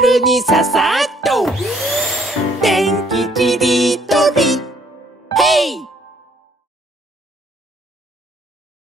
ルにささっと。